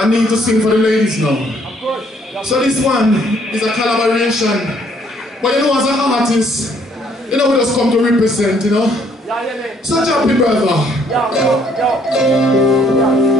I need to sing for the ladies now. So this one is a collaboration. But you know, as an artist, you know, we just come to represent, you know. So jump brother. Boy,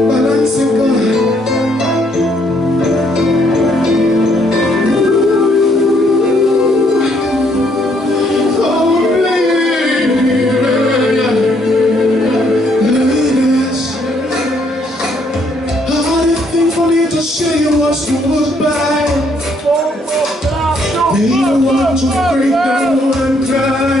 to break down and cry.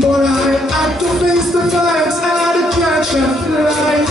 But I had to face the facts, I had to catch a flight.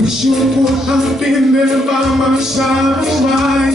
Wish you would have been there by my side. Why?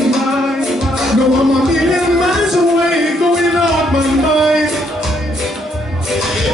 No, I'm a million miles away, going out my mind.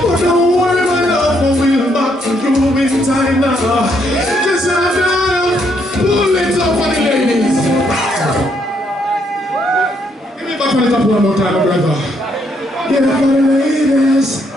But don't On it up one more time, brother. Yeah, for the ladies.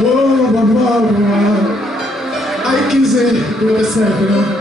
Whoa, whoa, whoa, whoa. I kiss it, do the same, you know.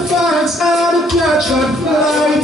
The facts, had to catch a flight.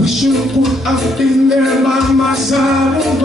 Wish you would have been there by my side, oh.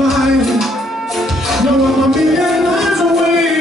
Now I'm a million miles away,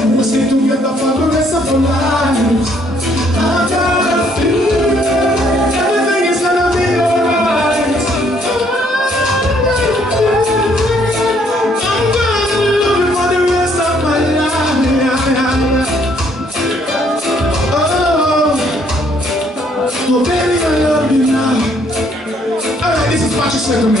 to me.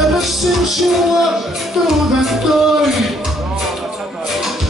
Ever since you walked through that door,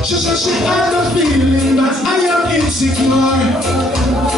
she said she had a feeling that I am insecure.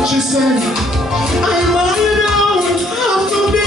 She said, I don't have to be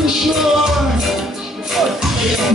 unsure.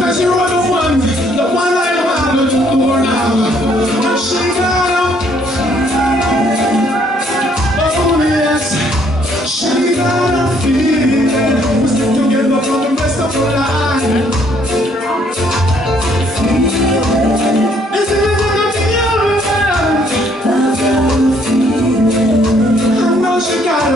Cause you're the one,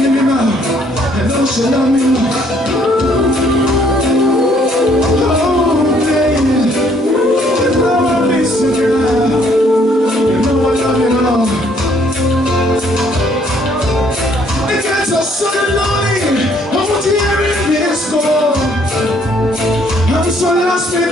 You know I love you now. It gets so suddenly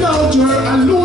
out here in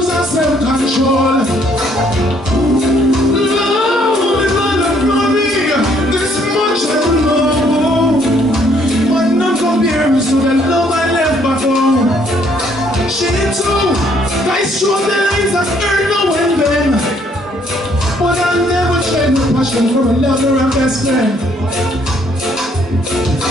passion for a lover and best friend.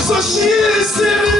So she is living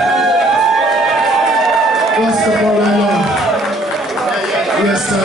Yes, sir.